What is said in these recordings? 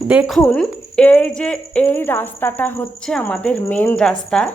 দেখুন, এই যে এই রাস্তাটা হচ্ছে আমাদের মেন রাস্তা।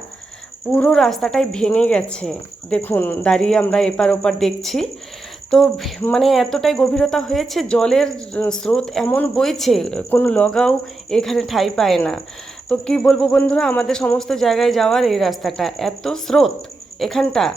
পুরো রাস্তাটাই ভেঙে গেছে। দেখুন, দাঁড়িয়ে আমরা এপার ওপার দেখছি। তো মানে এতটাই গভীরতা হয়েছে, জলের স্রোত এমন বইছে, কোনো লগাও এখানে ঠাঁই পায় না। তো কি বলব বন্ধুরা, আমাদের সমস্ত জায়গায় যাওয়ার এই রাস্তাটা, এত স্রোত এখানটা।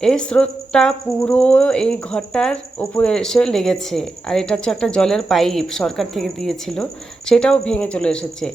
এই স্রোতটা পুরো এই ঘরটার ওপরে এসে লেগেছে। আর এটা হচ্ছে একটা জলের পাইপ সরকার থেকে দিয়েছিল, সেটাও ভেঙে চলে এসেছে।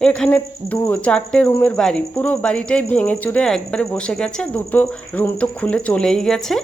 এখানে দু, চারটে রুমের বাড়ি, পুরো বাড়িটাই ভেঙে চুরে একবারে বসে গেছে, দুটো রুম তো খুলে চলেই গেছে,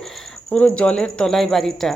পুরো জলের তলায় বাড়িটা।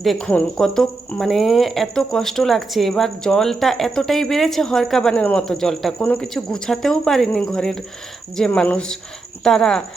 দেখুন, কত মানে এত কষ্ট লাগছে। এবার জলটা এতটাই বেড়েছে হরকাবানের মতো জলটা। কোনো কিছু গুছাতেও পারেনি ঘরের যে মানুষ। তারা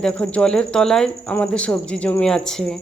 দেখো, জলের তলায় আমাদের সবজি জমি আছে।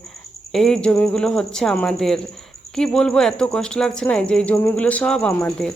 এই জমিগুলো হচ্ছে আমাদের। কি বলব, এত কষ্ট লাগছে না? যে এই জমিগুলো সব আমাদের।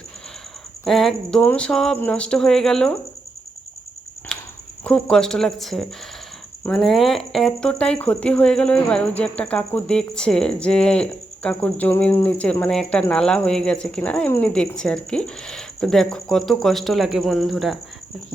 একদম সব নষ্ট হয়ে গেল। খুব কষ্ট লাগছে। মানে এতটাই ক্ষতি হয়ে গেল এবার, ওই যে একটা কাকু দেখছে যে কাকুর জমির নিচে মানে একটা নালা হয়ে গেছে কিনা, এমনি দেখছে আর কি। তো দেখো কত কষ্ট লাগে বন্ধুরা।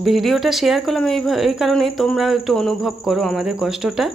ভিডিওটা শেয়ার করলাম এই এই কারণেই তোমরাও একটু অনুভব করো আমাদের কষ্টটা।